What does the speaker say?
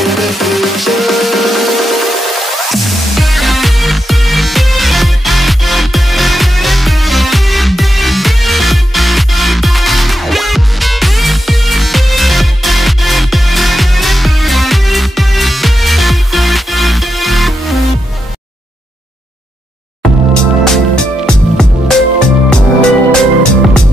in the future.